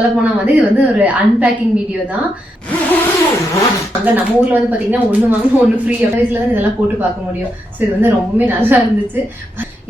சொல்ல போனா வந்து இது வந்து ஒரு அன்பேக்கிங் வீடியோ தான். அங்க நம்ம ஊர்ல வந்து பாத்தீங்கன்னா ஒண்ணு வாங்க ஒண்ணு ஃப்ரீ வயசுல தான் இதெல்லாம் போட்டு பார்க்க முடியும். ஸோ இது வந்து ரொம்பவே நல்லா இருந்துச்சு.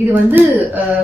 இது வந்து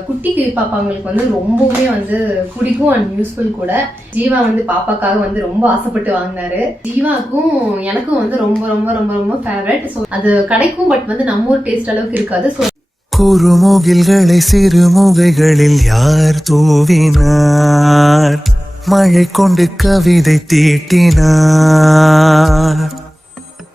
குட்டி பாப்பாங்களுக்கு வந்து ரொம்பவுமே வந்து பிடிக்கும் அண்ட் யூஸ்ஃபுல் கூட. ஜீவா வந்து பாப்பாக்காக வந்து ரொம்ப ஆசைப்பட்டு வாங்கினாரு. ஜீவாக்கும் எனக்கும் வந்து ரொம்ப ரொம்ப ரொம்ப ரொம்ப ஃபேவரட் ஸோ அது கிடைக்கும் பட் வந்து நம்ம ஊர் டேஸ்ட் அளவுக்கு இருக்காது. ஸோ குறுமுகில்களை சிறுமுகைகளில் யார் தூவினார்? மழை கொண்டு கவிதை தீட்டினார்.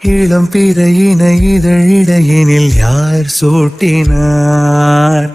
இளம் பிறையின இதழிடையினில் யார் சூட்டினார்?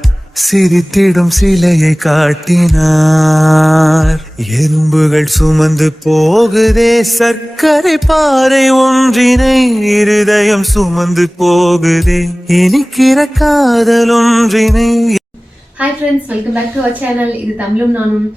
சிரித்திடும் சிலையை காட்டினார். எறும்புகள் சுமந்து போகுதே சர்க்கரை பாறை ஒன்றினை இருதயம் சுமந்து போகுதே இனிக்கிற காதல் ஒன்றினை hi friends welcome back to our channel இது தமிழும் நானும்.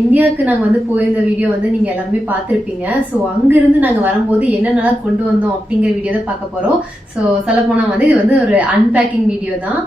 இந்தியாவுக்கு நாங்கள் வந்து போயிருந்த வீடியோ வந்து நீங்கள் எல்லாமே பார்த்துருப்பீங்க. ஸோ அங்கேருந்து நாங்கள் வரும்போது என்னென்னலாம் கொண்டு வந்தோம் அப்படிங்கிற வீடியோ தான் பார்க்க போகிறோம் ஸோ சொல்லப்போனால் வந்து இது வந்து ஒரு அன்பேக்கிங் வீடியோ தான்.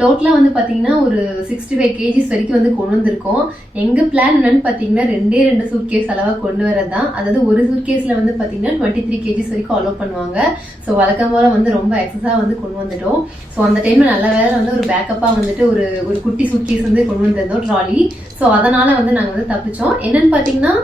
டோட்டலாக வந்து பார்த்தீங்கன்னா ஒரு சிக்ஸ்டி ஃபைவ் கேஜிஸ் வரைக்கும் வந்து கொண்டு வந்திருக்கோம். எங்கள் பிளான் என்னன்னு பார்த்தீங்கன்னா ரெண்டே ரெண்டு சூட் கேஸ் அளவாக கொண்டு வரது தான். அதாவது ஒரு சூட் கேஸில் வந்து பார்த்தீங்கன்னா டுவெண்ட்டி த்ரீ கேஜிஸ் வரைக்கும் அலோவ் பண்ணுவாங்க. ஸோ வழக்கம் போல் வந்து ரொம்ப எக்ஸஸாக வந்து கொண்டு வந்துட்டோம். ஸோ அந்த டைமில் நல்ல வேலை வந்து ஒரு பேக்கப்பாக வந்துட்டு ஒரு ஒரு குட்டி சூட்கேஸ் வந்து கொண்டு வந்திருந்தோம் ட்ராலி ஸோ அதனால வந்து நாங்கள் வந்து தப்பிச்சோம். என்னன்னு பார்த்தீங்கன்னா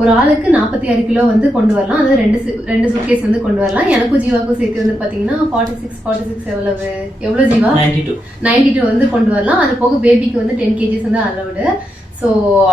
ஒரு ஆளுக்கு நாற்பத்தி ஆறு கிலோ வந்து கொண்டு வரலாம். அதாவது ரெண்டு ரெண்டு சூட்கேஸ் வந்து கொண்டு வரலாம். எனக்கும் ஜீவாக்கும் சேர்த்து வந்து பார்த்தீங்கன்னா ஃபார்ட்டி சிக்ஸ் ஃபார்ட்டி சிக்ஸ் எவ்வளவு எவ்வளோ ஜீவா? 92 நைன்டி டூ வந்து கொண்டு வரலாம். அது போக பேபிக்கு வந்து டென் கேஜிஸ் வந்து அலவுடு ஸோ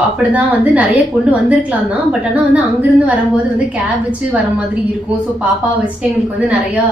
அப்படிதான் வந்து நிறைய கொண்டு வந்திருக்கலாம் தான். பட் ஆனால் வந்து அங்கிருந்து வரும்போது வந்து கேப் வச்சு வர மாதிரி இருக்கும். ஸோ பாப்பா வச்சுட்டு எங்களுக்கு வந்து நிறையா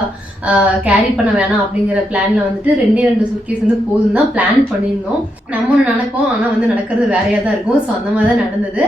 கேரி பண்ண வேணாம் அப்படிங்கிற பிளான்ல வந்துட்டு ரெண்டே ரெண்டு சுட்கேஸ் வந்து போதும் தான் பிளான் பண்ணியிருந்தோம். நம்ம ஒன்று நினைப்போம் ஆனால் வந்து நடக்கிறது வேறையா தான் இருக்கும். ஸோ அந்த மாதிரி தான் நடந்தது.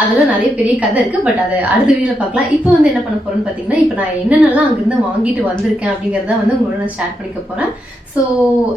அதெல்லாம் நிறைய பெரிய கதை இருக்கு. பட் அதை அடுத்த வீடியோல பார்க்கலாம். இப்போ வந்து என்ன பண்ண போறேன்னு பார்த்தீங்கன்னா இப்போ நான் என்னென்னலாம் அங்கிருந்து வாங்கிட்டு வந்திருக்கேன் அப்படிங்கிறத வந்து உங்களோட நான் ஷேர் பண்ணிக்க போறேன். ஸோ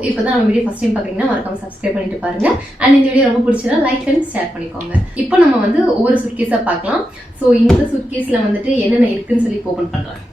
இப்போ தான் நம்ம வீடியோ ஃபஸ்ட் டைம் பார்க்குறீங்கன்னா மறக்காம சப்ஸ்கிரைப் பண்ணிட்டு பாருங்க. அண்ட் இந்த வீடியோ ரொம்ப பிடிச்சதா லைக் அண்ட் ஷேர் பண்ணிக்கோங்க. இப்போ நம்ம வந்து ஒவ்வொரு சுட்கேஸாக பார்க்கலாம். ஸோ இந்த சுட்கேஸில் வந்துட்டு என்னென்ன இருக்குன்னு சொல்லி ஓப்பன் பண்ணுறேன்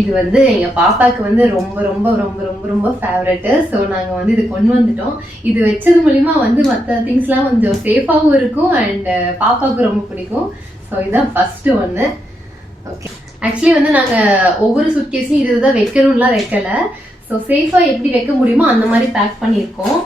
இது வந்து எங்க பாப்பாக்கு வந்து ரொம்ப ரொம்ப ரொம்ப ரொம்ப ரொம்ப ஃபேவரட்டு ஸோ நாங்க வந்து இது கொண்டு வந்துட்டோம். இது வச்சது மூலியமா வந்து மற்ற திங்ஸ்லாம் கொஞ்சம் சேஃபாகவும் இருக்கும் அண்ட் பாப்பாவுக்கு ரொம்ப பிடிக்கும். ஸோ இதுதான் ஃபர்ஸ்ட் ஒன்று ஓகே ஆக்சுவலி வந்து நாங்க ஒவ்வொரு சுட்கேஸையும் இதுதான் வைக்கணும்லாம் வைக்கல. ஸோ சேஃபாக எப்படி வைக்க முடியுமோ அந்த மாதிரி பேக் பண்ணியிருக்கோம்.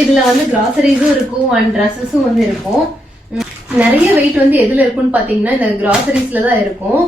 இதில் வந்து கிராசரிஸும் இருக்கும் அண்ட் ட்ரெஸ்ஸஸும் வந்து இருக்கும். நிறைய வெயிட் வந்து எதில் இருக்கும்னு பார்த்தீங்கன்னா இந்த கிராசரிஸில் தான் இருக்கும்.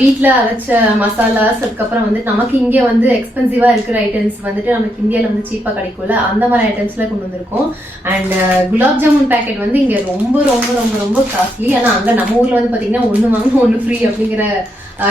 வீட்டில் அரைச்ச மசாலாஸ் அதுக்கப்புறம் வந்து நமக்கு இங்கே வந்து எக்ஸ்பென்சிவா இருக்கிற ஐட்டம்ஸ் வந்துட்டு நமக்கு இந்தியாவில் வந்து சீப்பாக கிடைக்கும்ல அந்த மாதிரி ஐட்டம்ஸ்ல கொண்டு வந்திருக்கோம். அண்ட் குலாப் ஜாமுன் பேக்கெட் வந்து இங்கே ரொம்ப ரொம்ப ரொம்ப ரொம்ப காஸ்ட்லி ஆனால் அங்கே நம்ம ஊரில் வந்து பார்த்தீங்கன்னா ஒன்று வாங்க ஒன்று ஃப்ரீ அப்படிங்கிற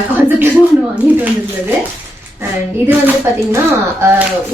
கான்செப்ட்ல ஒன்று வாங்கிட்டு வந்திருந்தது. அண்ட் இது வந்து பார்த்தீங்கன்னா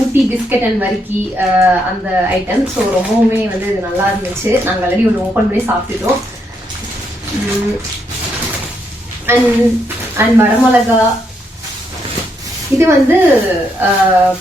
ஊட்டி பிஸ்கட் அண்ட் வரிக்கி அந்த ஐட்டம் ஸோ ரொம்பவுமே வந்து இது நல்லா இருந்துச்சு. நாங்கள் ஆல்ரெடி ஒன்று ஓப்பன் பண்ணி சாப்பிட்டுட்டோம். அண்ட் அண்ட் வரமிளகா இது வந்து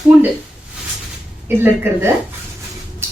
பூண்டு இதுல இருக்கிறது.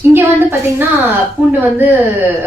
இங்க வந்து பாத்தீங்கன்னா பூண்டு வந்து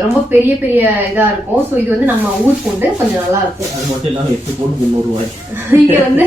ரொம்ப பெரிய பெரிய இதா இருக்கும். ஸோ இது வந்து நம்ம ஊர் பூண்டு. கொஞ்சம் நல்லா இருக்கும். அது மட்டும் இல்லாம எட்டு பவுன் முந்நூறு ரூபாய் இங்க வந்து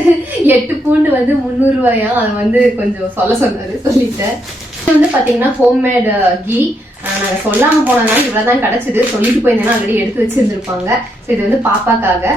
எட்டு பூண்டு வந்து முந்நூறு ரூபாயா அது வந்து கொஞ்சம் சொல்ல சொன்னாரு சொல்லிட்டேன். இது வந்து பாத்தீங்கன்னா ஹோம்மேட் கீ. நாங்க சொல்லாம போனதுனால இவ்வளவுதான் கிடைச்சது. சொல்லிட்டு போயிருந்தேன்னா ஆல்ரெடி எடுத்து வச்சிருந்திருப்பாங்க. ஸோ இது வந்து பாப்பாக்காக.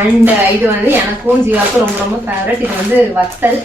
அண்ட் uh, இது வந்து எனக்கும் ஜீவாக்கும் ரொம்ப ரொம்ப ஃபேவரட் இது வந்து வத்தல்.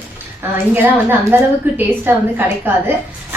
இங்கெல்லாம் வந்து அந்த அளவுக்கு டேஸ்டா வந்து கிடைக்காது.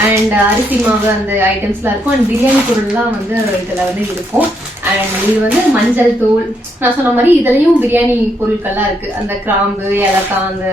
அண்ட் uh, அரிசி மாவு அந்த ஐட்டம்ஸ்லாம் இருக்கும். அண்ட் பிரியாணி பொருள்லாம் வந்து இதில் வந்து இருக்கும். அண்ட் இது வந்து மஞ்சள் தூள். நான் சொன்ன மாதிரி இதுலயும் பிரியாணி பொருட்கள்லாம் இருக்கு. அந்த கிராம்பு ஏலக்காய் அந்த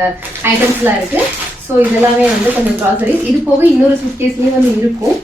ஐட்டம்ஸ்லாம் இருக்கு. ஸோ இதெல்லாமே வந்து கொஞ்சம் கிராசரிஸ் இது போக இன்னொரு சுட்கேஸ்லேயும் வந்து இருக்கும்.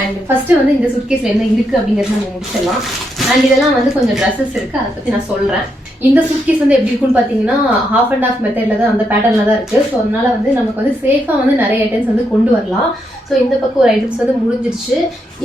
அண்ட் ஃபர்ஸ்ட் வந்து இந்த சுட்கேஸ்ல என்ன இருக்கு அப்படிங்கறத நம்ம முடிச்சிடலாம். அண்ட் இதெல்லாம் வந்து கொஞ்சம் ட்ரெஸ்ஸஸ் இருக்கு. அதை பத்தி நான் சொல்றேன். இந்த சுட்கேஸ் வந்து எப்படி இருக்கும்னு பாத்தீங்கன்னா ஹாஃப் அண்ட் ஆஃப் மெத்தட்ல தான் அந்த பேட்டர்னில் தான் இருக்கு. ஸோ அதனால வந்து நமக்கு வந்து சேஃபா வந்து நிறைய ஐட்டம்ஸ் வந்து கொண்டு வரலாம். ஸோ இந்த பக்கம் ஒரு ஐட்டம்ஸ் வந்து முடிஞ்சிருச்சு.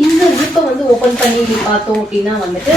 இந்த ஜிப்பை வந்து ஓப்பன் பண்ணி பார்த்தோம் அப்படின்னா வந்துட்டு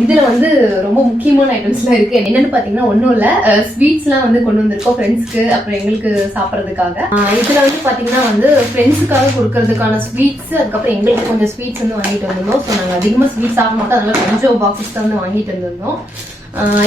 இதில் இதுல வந்து ரொம்ப முக்கியமான ஐட்டம்ஸ்லாம் இருக்கு. என்னன்னு பாத்தீங்கன்னா ஒன்றும் இல்ல. ஸ்வீட்ஸ்லாம் வந்து கொண்டு வந்திருக்கோம் ஃப்ரெண்ட்ஸ்க்கு அப்புறம் எங்களுக்கு சாப்பிட்றதுக்காக. இதுல வந்து பாத்தீங்கன்னா வந்து ஃப்ரெண்ட்ஸுக்காக கொடுக்கறதுக்கான ஸ்வீட்ஸ் அதுக்கப்புறம் எங்களுக்கு கொஞ்சம் ஸ்வீட்ஸ் வந்து வாங்கிட்டு வந்திருந்தோம். ஸோ நாங்கள் அதிகமாக ஸ்வீட்ஸ் சாப்பிட மாட்டோம். அதனால கொஞ்சம் பாக்ஸஸ் தான் வந்து வாங்கிட்டு வந்திருந்தோம்.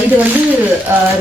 இது வந்து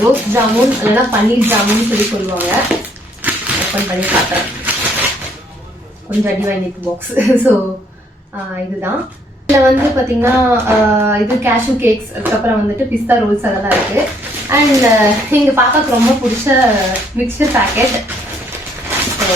ரோஸ் ஜாமுன் இல்லைன்னா பன்னீர் ஜாமுன் சொல்லி சொல்லுவாங்க. ஓப்பன் பண்ணி காட்டுறேன் கொஞ்சம் அடி வாங்கிட்டு பாக்ஸ் ஸோ இதுதான். இதில் வந்து பார்த்தீங்கன்னா இது கேஷ்யூ கேக்ஸ் அதுக்கப்புறம் வந்துட்டு பிஸ்தா ரோல்ஸ் அதெல்லாம் இருக்கு. அண்ட் எங்க பார்க்க ரொம்ப பிடிச்ச மிக்சர் பேக்கெட் ஸோ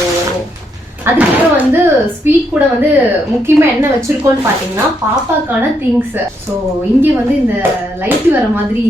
அதுக்கப்புறம் வந்து ஸ்வீட் கூட வந்து முக்கியமா என்ன வச்சிருக்கோம்னு பாத்தீங்கன்னா பாப்பாக்கான திங்ஸ் ஸோ இங்க வந்து இந்த லைட் வர மாதிரி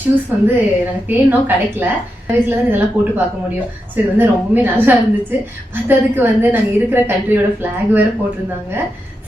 ஷூஸ் வந்து நாங்கள் தேடினோம் கிடைக்கல. வயசுல தான் இதெல்லாம் போட்டு பார்க்க முடியும். ஸோ இது வந்து ரொம்பவே நல்லா இருந்துச்சு. மற்றதுக்கு வந்து நாங்கள் இருக்கிற கண்ட்ரியோட ஃபிளாக் வேற போட்டிருந்தாங்க.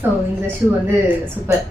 ஸோ இந்த ஷூ வந்து சூப்பர்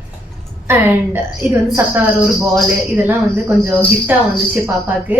அண்ட் இது வந்து சத்தார ஒரு பால் இதெல்லாம் வந்து கொஞ்சம் கிஃப்டா வந்துச்சு பாப்பாக்கு.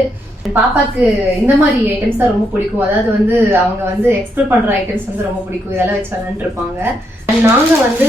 பாப்பாக்கு இந்த மாதிரி ஐட்டம்ஸ் தான் ரொம்ப பிடிக்கும். அதாவது வந்து அவங்க வந்து எக்ஸ்ப்ளோர் பண்ற ஐட்டம்ஸ் வந்து ரொம்ப பிடிக்கும். இதெல்லாம் வச்சு விளையாண்டு அண்ட் நாங்க வந்து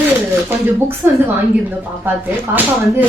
கொஞ்சம் புக்ஸ் வந்து வாங்கியிருந்தோம் பாப்பாக்கு. பாப்பா வந்து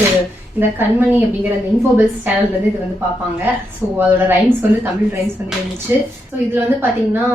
இந்த கண்மணி அப்படிங்கிற அந்த இன்ஃபோபில்ஸ் சேனல்ல இருந்து இது வந்து பார்ப்பாங்க ஸோ அதோட ரைம்ஸ் வந்து தமிழ் ரைம்ஸ் வந்து இருந்துச்சு. ஸோ இதுல வந்து பாத்தீங்கன்னா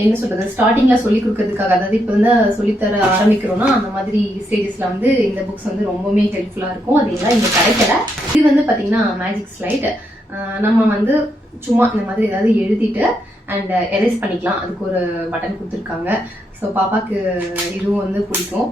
என்ன சொல்றது ஸ்டார்டிங்ல சொல்லி கொடுக்கறதுக்காக அதாவது இப்போ வந்து சொல்லித்தர ஆரம்பிக்கிறோம்னா அந்த மாதிரி ஸ்டேஜஸ்ல வந்து இந்த புக்ஸ் வந்து ரொம்பவுமே ஹெல்ப்ஃபுல்லா இருக்கும். அது எல்லாம் இங்க கிடைக்கல. இது வந்து பாத்தீங்கன்னா மேஜிக் ஸ்லைட் நம்ம வந்து சும்மா இந்த மாதிரி ஏதாவது எழுதிட்டு அண்ட் எரேஸ் பண்ணிக்கலாம். அதுக்கு ஒரு பட்டன் கொடுத்துருக்காங்க. ஸோ பாப்பாக்கு இதுவும் வந்து பிடிக்கும்.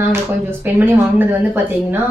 நாங்கள் கொஞ்சம் ஸ்பெண்ட் பண்ணி வாங்கினது வந்து பார்த்தீங்கன்னா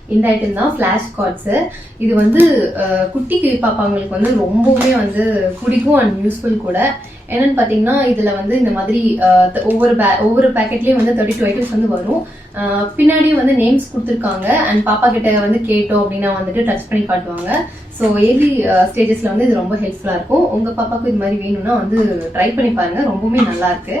இந்த ஐட்டம் தான் ஃப்ளாஷ் கார்ட்ஸு இது வந்து குட்டி பாப்பாங்களுக்கு வந்து ரொம்பவுமே வந்து பிடிக்கும் அண்ட் யூஸ்ஃபுல் கூட. என்னன்னு பார்த்தீங்கன்னா இதில் வந்து இந்த மாதிரி த- ஒவ்வொரு பே- ஒவ்வொரு பேக்கெட்லேயும் வந்து தேர்ட்டி டூ ஐட்டம்ஸ் வந்து வரும். பின்னாடியே பின்னாடியும் வந்து நேம்ஸ் கொடுத்துருக்காங்க. அண்ட் பாப்பா கிட்ட வந்து கேட்டோம் அப்படின்னா வந்துட்டு டச் பண்ணி காட்டுவாங்க. ஸோ ஏர்லி ஸ்டேஜஸில் வந்து இது ரொம்ப ஹெல்ப்ஃபுல்லாக இருக்கும். உங்கள் பாப்பாவுக்கு இது மாதிரி வேணும்னா வந்து ட்ரை பண்ணி பாருங்க. ரொம்பவுமே நல்லா இருக்கு.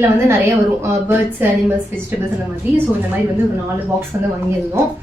வந்து நிறைய வரும். பேர்ட்ஸ் அனிமல்ஸ் வெஜிடபிள்ஸ் அந்த மாதிரி. ஸோ இந்த மாதிரி வந்து ஒரு நாலு பாக்ஸ் வந்து வாங்கியிருந்தோம்.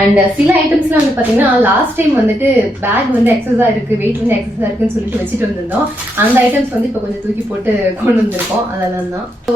அண்ட் uh, சில ஐட்டம்ஸ்லாம் வந்து பார்த்தீங்கன்னா லாஸ்ட் டைம் வந்துட்டு பேக் வந்து எக்ஸஸாக இருக்குது வெயிட் வந்து எக்ஸஸாக இருக்குன்னு சொல்லிட்டு வச்சுட்டு வந்திருந்தோம். அந்த ஐட்டம்ஸ் வந்து இப்போ கொஞ்சம் தூக்கி போட்டு கொண்டு வந்திருக்கோம். அதெல்லாம் தான். ஸோ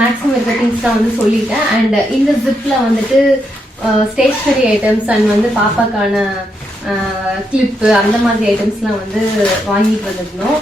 மேக்ஸிமம் uh, இருக்க திங்ஸ்லாம் வந்து சொல்லிட்டேன். அண்ட் uh, இந்த ஜிப்பில் வந்துட்டு ஸ்டேஷ்னரி ஐட்டம்ஸ் அண்ட் வந்து பாப்பாக்கான கிளிப்பு அந்த மாதிரி ஐட்டம்ஸ்லாம் வந்து வாங்கிட்டு வந்திருந்தோம்.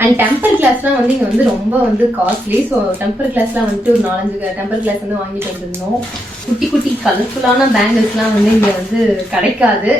அண்ட் டெம்பர் கிளாஸ்லாம் வந்து இங்கே வந்து ரொம்ப வந்து காஸ்ட்லி ஸோ டெம்பர் கிளாஸ்லாம் வந்துட்டு ஒரு நாலஞ்சு டெம்பர் கிளாஸ் வந்து வாங்கிட்டு வந்திருந்தோம். குட்டி குட்டி கலர்ஃபுல்லான பேங்கிள்ஸ்லாம் வந்து இங்கே வந்து கிடைக்காது.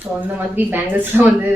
ஸோ அந்த மாதிரி பேங்கிள்ஸ்லாம் வந்து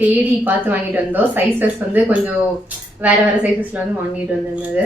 தேடி பார்த்து வாங்கிட்டு வந்தோம். சைஸஸ் வந்து கொஞ்சம் வேற வேற சைஸஸ்ல வந்து வாங்கிட்டு வந்திருந்தது.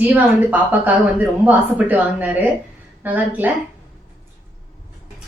ஜீவா வந்து பாப்பாக்காக வந்து ரொம்ப ஆசைப்பட்டு வாங்கினாரு. நல்லா இருக்குல்ல?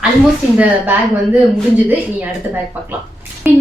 ஆல்மோஸ்ட் இந்த பேக் வந்து முடிஞ்சது. இனி அடுத்த பேக் பார்க்கலாம்.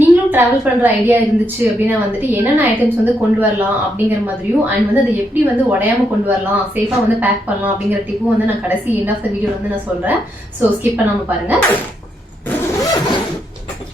நீங்களும் டிராவல் பண்ற ஐடியா இருந்துச்சு அப்படின்னா வந்துட்டு என்னென்ன ஐட்டம்ஸ் வந்து கொண்டு வரலாம் அப்படிங்கிற மாதிரியும் அண்ட் வந்து அதை எப்படி வந்து உடையாம கொண்டு வரலாம் சேஃபா வந்து பேக் பண்ணலாம் அப்படிங்கிற டிப்பும் வந்து நான் கடைசி எண்ட் ஆஃப் த வீடியோ வந்து நான் சொல்றேன். ஸோ ஸ்கிப் பண்ணாம பாருங்க.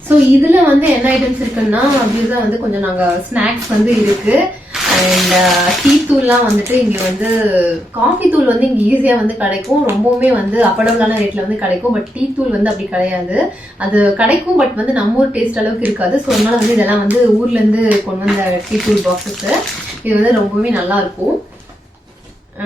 ஸோ இதுல வந்து என்ன ஐட்டம்ஸ் இருக்குன்னா அப்படியே வந்து கொஞ்சம் நாங்க ஸ்நாக்ஸ் வந்து இருக்கு. அண்ட் டீ uh, தூள்லாம் வந்துட்டு இங்க வந்து காஃபி தூள் வந்து இங்க ஈஸியா வந்து கிடைக்கும். ரொம்பவுமே வந்து அஃபோர்டபுளான ரேட்ல வந்து கிடைக்கும். பட் டீ தூள் வந்து அப்படி கிடையாது. அது கிடைக்கும் பட் வந்து நம்ம ஊர் டேஸ்ட் அளவுக்கு இருக்காது. ஸோ அதனால வந்து இதெல்லாம் வந்து ஊர்ல இருந்து கொண்டு வந்த டீ தூள் பாக்ஸஸ் இது வந்து ரொம்பவே நல்லா இருக்கும்.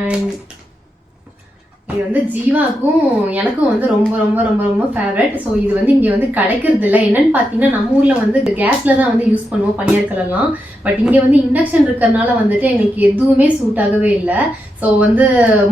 அண்ட் இது வந்து ஜீவாக்கும் எனக்கும் வந்து ரொம்ப ரொம்ப ரொம்ப ரொம்ப ஃபேவரட் ஸோ இது வந்து இங்கே வந்து கிடைக்கிறது இல்லை என்னன்னு பார்த்தீங்கன்னா நம்ம ஊரில் வந்து கேஸில் தான் வந்து யூஸ் பண்ணுவோம் பனியார்கள் பட் இங்கே வந்து இண்டக்ஷன் இருக்கிறதுனால வந்துட்டு எங்களுக்கு எதுவுமே சூட் ஆகவே இல்லை. ஸோ வந்து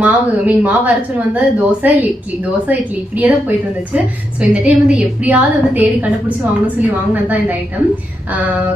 மாவு ஐ மீன் மாவு அரைச்சுன்னு வந்து தோசை இல்லை இட்லி தோசை இட்லி இப்படியே தான் போயிட்டு இருந்துச்சு. ஸோ இந்த டைம் வந்து எப்படியாவது வந்து தேடி கண்டுபிடிச்சி வாங்கணும்னு சொல்லி வாங்கினது தான் இந்த ஐட்டம்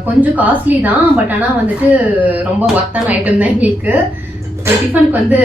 கொஞ்சம் காஸ்ட்லி தான். பட் ஆனால் வந்துட்டு ரொம்ப ஒர்த்தான ஐட்டம் தான் எங்களுக்கு. டிஃபனுக்கு வந்து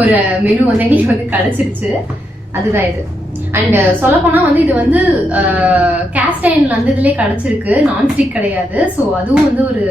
ஒரு மெனு வந்து எங்களுக்கு வந்து கிடைச்சிருச்சு. அதுதான் இது. அண்ட் சொல்ல போனா வந்து இது வந்து கேஸ்ட் அயன்ல வந்து இதுலயே கிடைச்சிருக்கு. நான்ஸ்டிக் கிடையாது. ஸோ அதுவும் வந்து ஒரு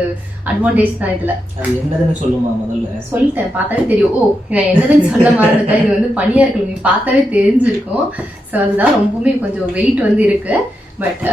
அட்வான்டேஜ் தான் இதுல. என்னதுன்னு சொல்லுமா முதல்ல? சொல்லிட்டேன். பார்த்தாவே தெரியும். ஓ நான் என்னதுன்னு சொல்ல மாதிரி இது வந்து பனியா இருக்கு. நீ பார்த்தாவே தெரிஞ்சிருக்கும். ஸோ அதுதான் ரொம்பவுமே கொஞ்சம் வெயிட் வந்து இருக்கு. பட்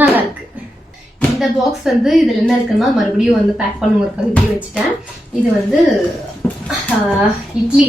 நல்லா இருக்கு. இந்த பாக்ஸ் வந்து இதுல என்ன இருக்குன்னா மறுபடியும் வந்து பேக் பண்ணுவோம் இப்படி வச்சுட்டேன். இது வந்து idli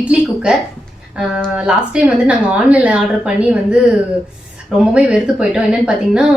idli cooker last time வந்து நாங்கள் ஆன்லைனில் ஆர்டர் பண்ணி வந்து ரொம்பவே வெறுத்து போயிட்டோம். என்னன்னு பார்த்தீங்கன்னா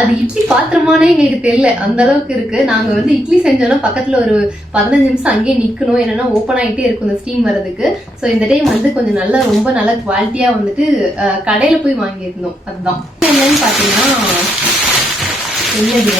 அது இட்லி பாத்திரமானே எங்களுக்கு தெரியல. அந்த அளவுக்கு இருக்கு. நாங்க வந்து இட்லி செஞ்சோம்னா பக்கத்துல ஒரு பதினஞ்சு நிமிஷம் அங்கேயே நிக்கணும். என்னன்னா ஓப்பன் ஆகிட்டே இருக்கும் இந்த ஸ்டீம் வர்றதுக்கு. ஸோ இந்த டைம் வந்து கொஞ்சம் நல்லா ரொம்ப நல்ல குவாலிட்டியா வந்துட்டு கடையில போய் வாங்கியிருந்தோம். அதுதான். என்னன்னு பாத்தீங்கன்னா எனக்கு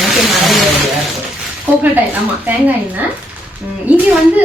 கோகனட் ஆயில் ஆமா தேங்காய் எண்ணெய். இங்க வந்து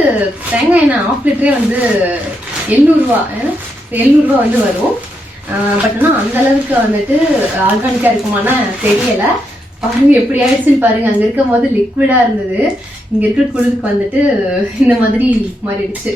தேங்காய் எண்ணெய் ஆஃப் லிட்டரே வந்து எழுநூறுவா எழுநூறுவா வந்து வரும். பட் ஆனால் அந்த அளவுக்கு வந்துட்டு ஆர்கானிக்கா இருக்குமானா தெரியல. பாருங்க எப்படி ஆயிடுச்சுன்னு பாருங்க. அங்க இருக்கும் போது லிக்விடா இருந்தது. இங்க இருக்கிற குளிருக்கு வந்துட்டு இந்த மாதிரி மாறிடுச்சு.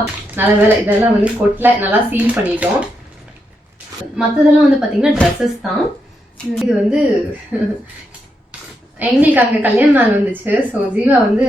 அப் நல்ல வேலை இதெல்லாம் வந்து கொட்டல. நல்லா சீல் பண்ணிட்டோம். மற்றதெல்லாம் வந்து பார்த்தீங்கன்னா ட்ரெஸ்ஸஸ் தான். இது வந்து எங்களுக்கு அங்க கல்யாண நாள் வந்துச்சு. ஸோ ஜீவா வந்து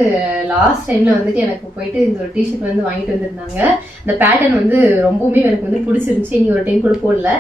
லாஸ்ட் டைம்ல வந்துட்டு எனக்கு போயிட்டு இந்த ஒரு டிஷர்ட் வந்து வாங்கிட்டு வந்திருந்தாங்க. இந்த பேட்டர்ன் வந்து ரொம்பவுமே எனக்கு வந்து பிடிச்சிருந்துச்சு. இனி ஒரு டைம் கூட போடல.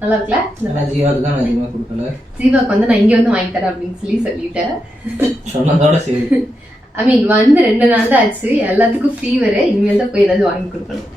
நல்லா இருக்குல்ல? ஜீவாவுக்கு தான் நான் அதிகமாக கொடுக்கல. ஜீவாக்கு வந்து நான் இங்க வந்து வாங்கி தரேன் அப்படின்னு சொல்லி சொல்லிட்டேன். சொன்னதோட சரி. ஐ மீன் வந்து ரெண்டு நாள் தான் ஆச்சு. எல்லாத்துக்கும் ஃபீவரு இனிமேல் தான் போய் ஏதாவது வாங்கி கொடுக்கணும்.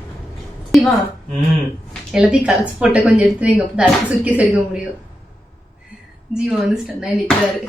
ஜீவா எல்லாத்தையும் கலச்சு போட்டு கொஞ்சம் எடுத்து வைங்க. அப்போ அடுத்து சேர்க்க முடியும். ஜீவா வந்து ஸ்டன்னா நிற்கிறாரு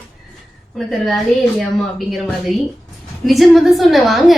உனக்கு ஒரு வேலையே இல்லையாமா அப்படிங்கிற மாதிரி. நிஜம் தான் சொன்னேன் வாங்க.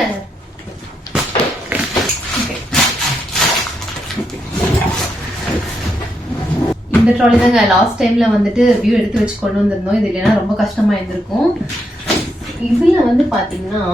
இந்த ட்ராலி தாங்க லாஸ்ட் டைம்ல வந்துட்டு வியூ எடுத்து வச்சு கொண்டு வந்திருந்தோம். இது இல்லைன்னா ரொம்ப கஷ்டமா இருந்திருக்கும். இதுல வந்து பாத்தீங்கன்னா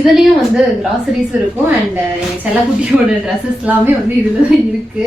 இதுலயும் வந்து கிராசரிஸ் இருக்கும் அண்ட் eh, செல்லக்குட்டியோட ட்ரெஸ்ஸஸ் எல்லாமே வந்து இதுல தான் இருக்கு.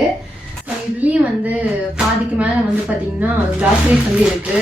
இதுலேயும் வந்து பாதிக்கு மேலே வந்து பார்த்தீங்கன்னா கிராசரிஸ் வந்து இருக்கு.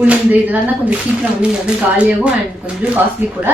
உளுந்து இதெல்லாம் தான் கொஞ்சம் சீக்கிரம் வந்து இங்கே வந்து காலியாகும் அண்ட் கொஞ்சம் காஸ்ட்லி கூட.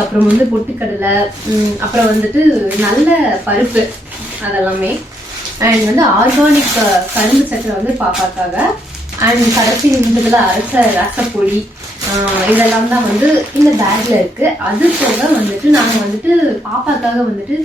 அப்புறம் வந்து பொட்டுக்கடலை அப்புறம் வந்துட்டு நல்ல பருப்பு அதெல்லாமே. அண்ட் வந்து ஆர்கானிக் கரும்பு சக்கரை வந்து பாப்பாக்காக. அண்ட் கடைசி நிமிஷத்தில் அரைச்ச ரசப்பொடி இதெல்லாம் தான் வந்து இந்த பேக்ல இருக்கு. அது போக வந்துட்டு நாங்க வந்துட்டு பாப்பாக்காக வந்துட்டு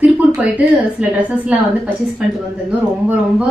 திருப்பூர் போயிட்டு சில ட்ரெஸ்ஸஸ்லாம் வந்து பர்ச்சேஸ் பண்ணிட்டு வந்திருந்தோம். ரொம்ப ரொம்ப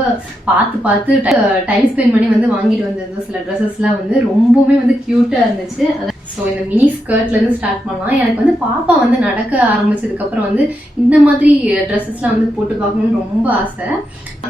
பார்த்து பார்த்து டைம் ஸ்பெண்ட் பண்ணி வந்து வாங்கிட்டு வந்திருந்தோம். சில ட்ரெஸ்ஸஸ்லாம் வந்து ரொம்பவுமே வந்து க்யூட்டாக இருந்துச்சு. ஸோ இந்த மினி ஸ்கர்ட்லேருந்து ஸ்டார்ட் பண்ணலாம். எனக்கு வந்து பாப்பா வந்து நடக்க ஆரம்பிச்சதுக்கப்புறம் வந்து இந்த மாதிரி ட்ரெஸ்ஸஸ்லாம் வந்து போட்டு பார்க்கணும்னு ரொம்ப ஆசை.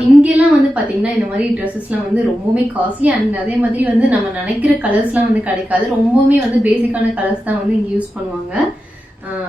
இங்கெல்லாம் வந்து பார்த்தீங்கன்னா இந்த மாதிரி ட்ரெஸ்ஸஸ்லாம் வந்து ரொம்பவுமே காஸ்ட்லி அண்ட் அதே மாதிரி வந்து நம்ம நினைக்கிற கலர்ஸ்லாம் வந்து கிடைக்காது. ரொம்பவுமே வந்து பேசிக்கான கலர்ஸ் தான் வந்து இங்கே யூஸ் பண்ணுவாங்க.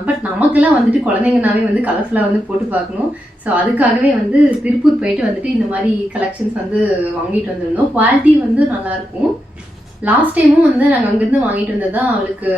பட் நமக்கெல்லாம் வந்துட்டு குழந்தைங்கனாவே வந்து கலர்ஃபுல்லாக வந்து போட்டு பார்க்கணும். ஸோ அதுக்காகவே வந்து திருப்பூர் போயிட்டு வந்துட்டு இந்த மாதிரி கலெக்ஷன்ஸ் வந்து வாங்கிட்டு வந்திருந்தோம். குவாலிட்டி வந்து நல்லாயிருக்கும் லாஸ்ட் டைமும் வந்து நாங்கள் அங்கேருந்து வாங்கிட்டு வந்தது தான் அவளுக்கு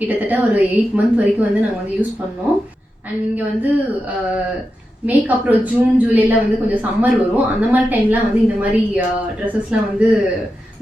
கிட்டத்தட்ட ஒரு எயிட் மந்த் வரைக்கும் வந்து நாங்கள் வந்து யூஸ் பண்ணோம். அண்ட் இங்கே வந்து மேக் அப்புறம் ஜூன் ஜூலைல வந்து கொஞ்சம் சம்மர் வரும். அந்த மாதிரி டைம்லாம் வந்து இந்த மாதிரி ட்ரெஸ்ஸஸ்லாம் வந்து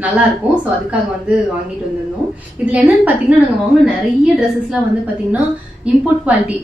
நல்லா இருக்கும். ஸோ அதுக்காக வந்து வாங்கிட்டு வந்திருந்தோம். இதில் என்னன்னு பார்த்தீங்கன்னா நாங்கள் வாங்கின நிறைய ட்ரெஸ்ஸஸ்லாம் வந்து பார்த்தீங்கன்னா இம்போர்ட் குவாலிட்டி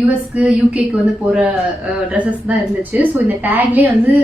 யூஎஸ்க்கு யூகேக்கு வந்து போகிற ட்ரெஸ்ஸஸ் தான் இருந்துச்சு. ஸோ இந்த டேக்லேயே வந்து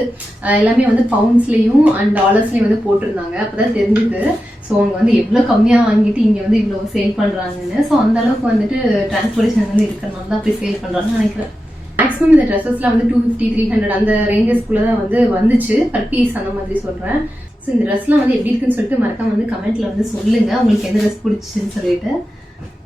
எல்லாமே வந்து பவுண்ட்ஸ்லேயும் அண்ட் டாலர்ஸ்லேயும் வந்து போட்டிருந்தாங்க. அப்போ தான் தெரிஞ்சுது. ஸோ அவங்க வந்து எவ்வளோ கம்மியாக வாங்கிட்டு இங்கே வந்து இவ்வளோ சேல் பண்ணுறாங்கன்னு ஸோ அந்த அளவுக்கு வந்துட்டு டிரான்ஸ்போர்டேஷன் வந்து இருக்கிறனால தான் அப்படி சேல் பண்ணுறாங்கன்னு நினைக்கிறேன். மேக்ஸிமம் இந்த ட்ரெஸ்ஸஸ்லாம் வந்து டூ ஃபிஃப்டி த்ரீ ஹண்ட்ரட் அந்த ரேஞ்சஸ்க்குள்ள தான் வந்து வந்துச்சு. பர் பீஸ் அந்த மாதிரி சொல்கிறேன் ஸோ இந்த ட்ரெஸ்லாம் வந்து எப்படி இருக்குன்னு சொல்லிட்டு மறக்காம வந்து கமெண்ட்ல வந்து சொல்லுங்க. உங்களுக்கு எந்த ட்ரெஸ் பிடிச்சின்னு சொல்லிட்டு.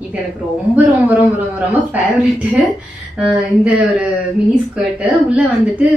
இது எனக்கு ரொம்ப ரொம்ப ரொம்ப ரொம்ப ரொம்ப ஃபேவரெட்டு இந்த ஒரு மினி ஸ்கர்ட்டு உள்ளே வந்துட்டு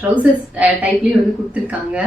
ட்ரௌசர்ஸ் டைப்லேயும் வந்து கொடுத்துருக்காங்க.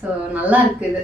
ஸோ நல்லா இருக்குது.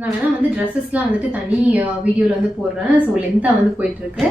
நான் வேணா வந்து ட்ரெஸ்ஸஸ்லாம் வந்துட்டு தனி வீடியோல வந்து போடுறேன். ஸோ லென்த்தா வந்து போயிட்டு இருக்கு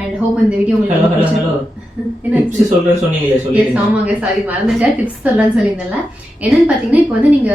அண்ட் ஹோப் இந்த வீடியோ உங்களுக்கு சொல்றேன்னு சொன்னீங்களே சொல்லிடுங்க. ஆமாங்க. சாரி மறந்துட்டேன். டிப்ஸ் சொல்லலாம்னு சொல்லியிருந்தேன்ல. என்னன்னு பாத்தீங்கன்னா இப்போ வந்து நீங்க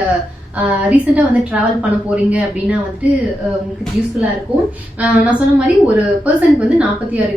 ரீசெண்டா வந்து டிராவல் பண்ண போறீங்க அப்படின்னா வந்துட்டு உங்களுக்கு யூஸ்ஃபுல்லா இருக்கும். நான் சொன்ன மாதிரி ஒரு பர்சனுக்கு வந்து நாற்பத்தி ஆறு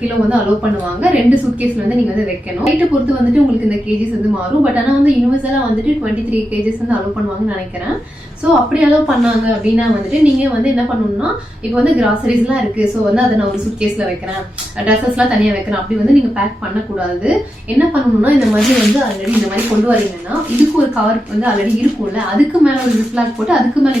கிலோ வந்து அலோவ் பண்ணுவாங்க. ரெண்டு சூட்கேஸ்ல வந்து நீங்க வந்து வைக்கணும். ஹைட்டை பொறுத்து வந்துட்டு உங்களுக்கு இந்த கேஜிஸ் வந்து மாறும். பட் ஆனா வந்து யூனிவர்சலா வந்துட்டு டுவெண்ட்டி த்ரீ கேஜிஸ் வந்து அலோவ் பண்ணுவாங்கன்னு நினைக்கிறேன். ஸோ அப்படி அலோவ் பண்ணாங்க அப்படின்னா வந்துட்டு நீங்க வந்து என்ன பண்ணணும்னா இப்போ வந்து கிராசரிஸ்லாம் இருக்கு. ஸோ வந்து அதை நான் ஒரு சூட்கேஸ்ல வைக்கிறேன். ட்ரெஸ்ஸஸ்லாம் தனியா வைக்கிறேன். அப்படி வந்து நீங்க பேக் பண்ணக்கூடாது. என்ன பண்ணணும்னா இந்த மாதிரி வந்து ஆல்ரெடி இந்த மாதிரி கொண்டு வரீங்கன்னா இதுக்கு ஒரு கவர் வந்து ஆல்ரெடி இருக்கும்ல. அதுக்கு மேல ஒரு ஜிப்லாக் போட்டு அதுக்கு மேல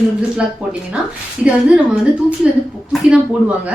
இன்னொரு ஜிப்லாக் போட்டீங்கன்னா இதை வந்து நம்ம வந்து தூக்கி வந்து தூக்கி தான் போடுவாங்க.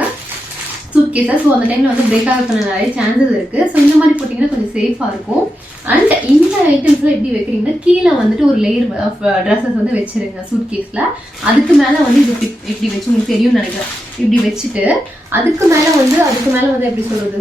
சூட் கேஸை ஸோ அந்த டைம்ல வந்து பிரேக் ஆகிறதுக்கான நிறைய சான்சஸ் இருக்கு. ஸோ இந்த மாதிரி போட்டிங்கன்னா கொஞ்சம் சேஃபாக இருக்கும். அண்ட் இந்த ஐட்டம்ஸ்ல எப்படி வைக்கிறீங்கன்னா கீழே வந்துட்டு ஒரு லேயர் ட்ரெஸ்ஸஸ் uh, வந்து வச்சிருங்க சூட் கேஸில் அதுக்கு மேல வந்து இது எப்படி இப்படி வச்சு உங்களுக்கு தெரியும்னு நினைக்கிறேன். இப்படி வச்சுட்டு அதுக்கு மேலே வந்து அதுக்கு மேலே வந்து எப்படி சொல்றது?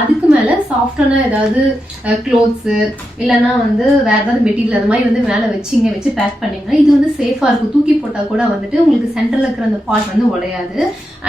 அதுக்கு மேலே சாஃப்டான ஏதாவது க்ளோத்ஸு இல்லைன்னா வந்து வேற ஏதாவது மெட்டீரியல் அது மாதிரி வந்து மேலே வச்சிங்க வச்சு பேக் பண்ணிங்கன்னா இது வந்து சேஃபாக இருக்கும். தூக்கி போட்டால் கூட வந்துட்டு உங்களுக்கு சென்டரில் இருக்கிற அந்த பார்ட் வந்து உடையாது.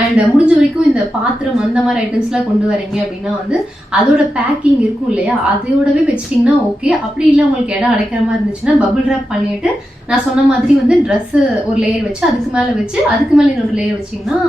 அண்ட் முடிஞ்ச வரைக்கும் இந்த பாத்திரம் அந்த மாதிரி ஐட்டம்ஸ்லாம் கொண்டு வரீங்க அப்படின்னா வந்து அதோட பேக்கிங் இருக்கும் இல்லையா? அதையோடவே வச்சிட்டிங்கன்னா ஓகே அப்படி இல்லை உங்களுக்கு இடம் அடைக்கிற மாதிரி இருந்துச்சுன்னா பபுள் ரேப் பண்ணிட்டு நான் சொன்ன மாதிரி வந்து ட்ரெஸ்ஸு ஒரு லேயர் வச்சு அதுக்கு மேலே வச்சு அதுக்கு மேலே இன்னொரு லேயர் வச்சீங்கன்னா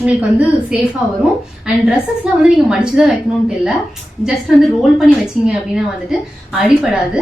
உங்களுக்கு வந்து சேஃபா வரும். அண்ட் ட்ரெஸ்ஸஸ்லாம் வந்து நீங்க மடிச்சு தான் வைக்கணும்ட்டு இல்லை ஜஸ்ட் வந்து ரோல் பண்ணி வச்சீங்க அப்படின்னா வந்துட்டு அடிபடாது.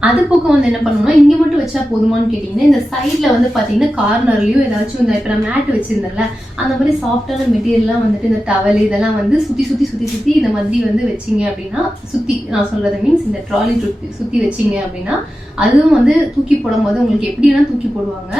அது போக வந்து என்ன பண்ணணும்னா இங்க மட்டும் வச்சா போதுமான்னு கேட்டீங்கன்னா இந்த சைட்ல வந்து பாத்தீங்கன்னா கார்னர்லயும் ஏதாச்சும் இந்த இப்ப மேட் வச்சிருந்தேன்ல அந்த மாதிரி சாஃப்டான மெட்டீரியல்லாம் வந்துட்டு இந்த டவல் இதெல்லாம் வந்து சுத்தி சுத்தி சுத்தி சுத்தி இந்த மாதிரி வந்து வச்சீங்க அப்படின்னா சுத்தி நான் சொல்றது மீன்ஸ் இந்த ட்ராலி சுத்தி சுத்தி வச்சீங்க அப்படின்னா அதுவும் வந்து தூக்கி போடும்போது உங்களுக்கு எப்படி வேணா தூக்கி போடுவாங்க.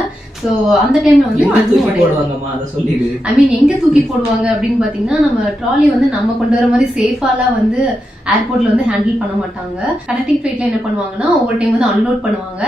சோ அந்த டைம்ல வந்து ஐ மீன் எங்க தூக்கி போடுவாங்க அப்படின்னு பாத்தீங்கன்னா நம்ம ட்ராலி வந்து நம்ம கொண்டு வர மாதிரி சேஃபாலாம் வந்து ஏர்போர்ட்ல வந்து ஹேண்டில் பண்ண மாட்டாங்க. கனெக்டிங் ஃபிளைட்ல என்ன பண்ணுவாங்கன்னா ஒவ்வொரு டைம் வந்து அன்லோட் பண்ணுவாங்க.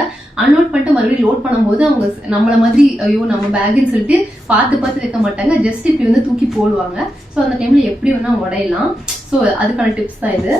அன்லோட் பண்ணிட்டு மறுபடியும் லோட் பண்ணும்போது அவங்க நம்மள மாதிரி ஐயோ நம்ம பேக்குன்னு சொல்லிட்டு பார்த்து பார்த்து வைக்க மாட்டாங்க. ஜஸ்ட் இப்படி வந்து தூக்கி போடுவாங்க. ஸோ அந்த டைம்ல எப்படி வேணா உடையலாம். ஸோ அதுக்கான டிப்ஸ் தான் இது.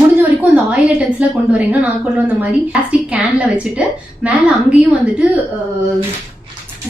முடிஞ்ச வரைக்கும் அந்த ஆயில் ஐட்டம்ஸ்லாம் கொண்டு வரீங்கன்னா நான் கொண்டு வந்த மாதிரி பிளாஸ்டிக் கேனில் வச்சுட்டு மேலே அங்கேயும் வந்துட்டு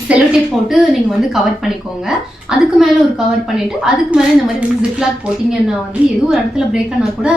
செலோடேப் போட்டு நீங்கள் வந்து கவர் பண்ணிக்கோங்க. அதுக்கு மேலே ஒரு கவர் பண்ணிவிட்டு அதுக்கு மேலே இந்த மாதிரி வந்து ஜிப்லாக் போட்டிங்கன்னா வந்து ஏதோ ஒரு இடத்துல பிரேக் ஆனால் கூட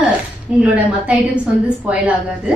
உங்களோட மற்ற ஐட்டம்ஸ் வந்து ஸ்பாயில் ஆகாது.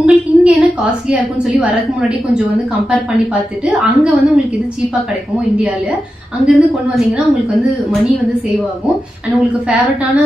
உங்களுக்கு இங்கே என்ன காஸ்ட்லியாக இருக்கும்னு சொல்லி வரதுக்கு முன்னாடி கொஞ்சம் வந்து கம்பேர் பண்ணி பார்த்துட்டு அங்கே வந்து உங்களுக்கு எது சீப்பாக கிடைக்குமோ இந்தியாவில் அங்கேருந்து கொண்டு வந்தீங்கன்னா உங்களுக்கு வந்து மணி வந்து சேவ் ஆகும். அண்ட் உங்களுக்கு ஃபேவரட்டான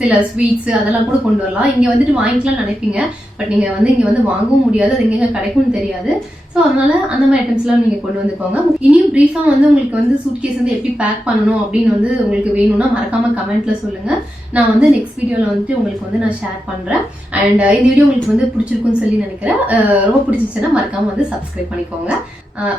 சில ஸ்வீட்ஸ் அதெல்லாம் கூட கொண்டு வரலாம். இங்கே வந்துட்டு வாங்கிக்கலாம் நினைப்பீங்க. பட் நீங்கள் வந்து இங்கே வந்து வாங்கவும் முடியாது. அது எங்க கிடைக்கும்னு தெரியாது. ஸோ அதனால அந்த மாதிரி ஐட்டம்ஸ்லாம் நீங்கள் கொண்டு வந்துக்கோங்க. இனியும் ப்ரீஃபாக வந்து உங்களுக்கு வந்து சூட்கேஸ் வந்து எப்படி பேக் பண்ணணும் அப்படின்னு வந்து உங்களுக்கு வேணும்னா மறக்காம கமெண்ட்ல சொல்லுங்க. நான் வந்து நெக்ஸ்ட் வீடியோவில் வந்துட்டு உங்களுக்கு வந்து நான் ஷேர் பண்ணுறேன் அண்ட் இந்த வீடியோ உங்களுக்கு வந்து பிடிச்சிருக்குன்னு சொல்லி நினைக்கிறேன். ரொம்ப பிடிச்சிச்சுன்னா மறக்காம வந்து சப்ஸ்கிரைப் பண்ணிக்கோங்க.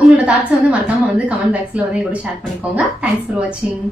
உங்களோட தாட்ஸை வந்து மறக்காம வந்து கமெண்ட் பாக்ஸ்ல வந்து எங்களோட ஷேர் பண்ணிக்கோங்க. தேங்க்ஸ் ஃபார் வாட்சிங்